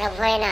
ప్రభు అయిన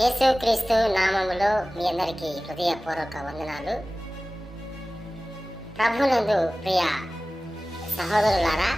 యేసుక్రీస్తు నామములో మీ అందరికీ హృదయపూర్వక వందనాలు. ప్రభునందు ప్రియ సహోదరులారా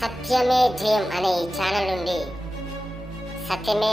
సత్యమే జయం అనే ఈ ఛానల్ నుండి సత్యమే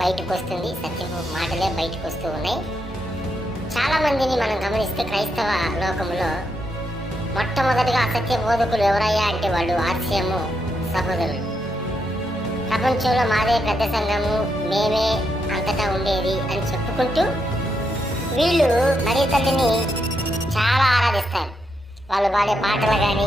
బయటకు వస్తుంది సత్యపు మాటలే బయటకు వస్తూ ఉన్నాయి. చాలా మందిని మనం గమనిస్తే క్రైస్తవ లోకములో మొట్టమొదటిగా అసత్య బోధకులు ఎవరయ్యా అంటే వాళ్ళు ఆశయము సహోదరులు. ప్రపంచంలో మాదే పెద్ద సంఘము మేమే అంతటా ఉండేది అని చెప్పుకుంటూ వీళ్ళు మరీ తల్లిని చాలా ఆరాధిస్తారు. వాళ్ళు పాడే పాటలు కానీ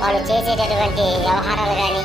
వాళ్ళు చేసేటటువంటి వ్యవహారాలు కానీ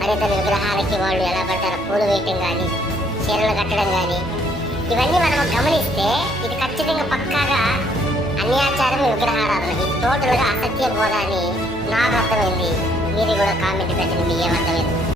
మరి తల్లి విగ్రహాలకి వాళ్ళు ఎలా పడతారో పూలు వేయటం కానీ చీరలు కట్టడం కానీ ఇవన్నీ మనం గమనిస్తే ఇది ఖచ్చితంగా పక్కాగా అన్యాచారం విగ్రహారాధన ఇది టోటల్గా అసత్య బోధ అని నాకు అర్థమైంది. మీరు కూడా కామెంట్ పెట్టండి మీ